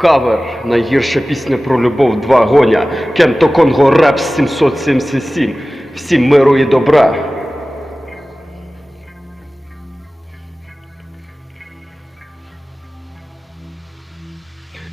Кавер найгірша пісня про любов два гоня. Кенто Конго Реп 777. Всім миру і добра.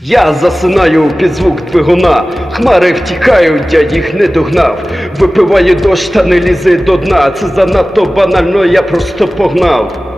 Я засинаю під звук двигуна, хмари втікають, я їх не догнав. Випиваю дощ та не лізе до дна. Це занадто банально, я просто погнав.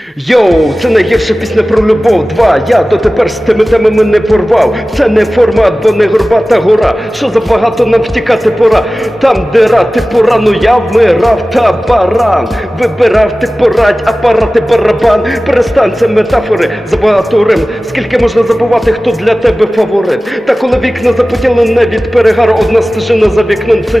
Йоу, це найгірша пісня про любов. Два. Я дотепер з тими темами не порвав. Це не формат, бо не горбата гора. Що забагато нам втікати пора. Там, де рати порану, я вмирав та баран. Вибирав ти порадь, апарати барабан. Перестань це метафори, забагато рим. Скільки можна забувати, хто для тебе фаворит? Та коли вікна запотілене від перегару, одна стежина за вікном, це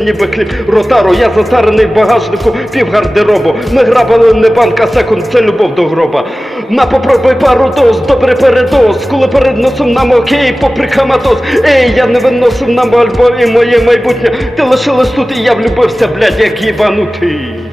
ніби кліп ротару. Я затарений багажнику, пів гардеробу. Ми грабили не банк, а секунд, це любов до гроба. На попробуй пару доз, добре передоз. Коли перед носом нам окей, попри хаматоз. Ей, я не виносив нам альбом і моє майбутнє. Ти лишилась тут, і я влюбився, блядь, як їбанутий.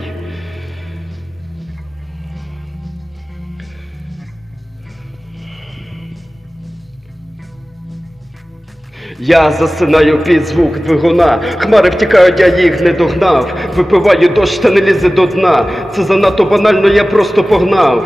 Я засинаю під звук двигуна, хмари втікають, я їх не догнав. Випиваю дощ та не лізе до дна. Це занадто банально, я просто погнав.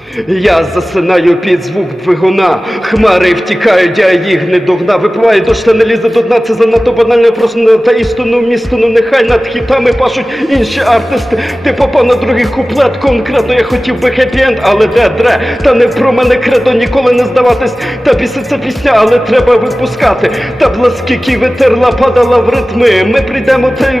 Я засинаю під звук двигуна, хмари втікають, я їх не догнав. Випиваю дощ не лізе до дна. Це занадто банально, просто та істину місто, ну нехай над хітами пашуть інші артисти. Ти попав на другий куплет, конкретно я хотів би хеппі-енд, але де дре? Та не про мене кредо ніколи не здаватись. Та піситься пісня, але треба випускати. Та блискіки витерла, падала в ритми. Ми прийдемо, та й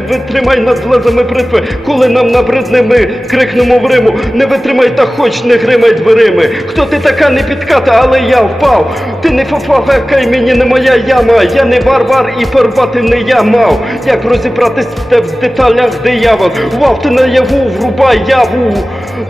витримай над лезами бритви. Коли нам набридне, ми крикнемо в Риму. Не витримай та хоч не гримай дверими. Хто ти така не підката, але я впав. Ти не фафафекай, мені не моя яма. Я не варвар і порвати не я мав. Як розібратись в деталях диявол. Вав ти наяву, врубай яву.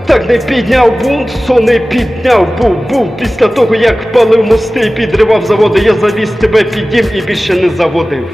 Так не підняв бунт, сон не підняв був, був після того, як палив мости і підривав заводи. Я завіз тебе під і більше не заводив.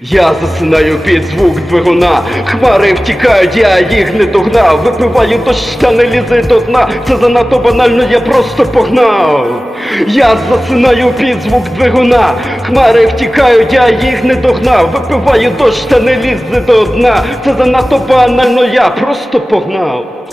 Я засинаю під звук двигуна, хмари втікають, я їх не догнав. Випиваю дощ та не лізе до дна. Це занадто банально, я просто погнав. Я засинаю під звук двигуна, хмари втікають, я їх не догнав. Випиваю дощ та не лізе до дна. Це занадто банально, я просто погнав.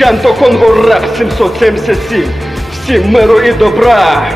Канто Конго Реп 777. Всім миру і добра.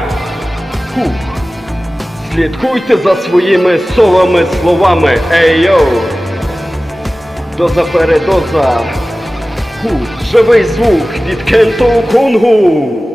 Фух. Слідкуйте за своїми совами словами. Ей йоу! Доза передоза. Живий звук від Кенту Кунгу.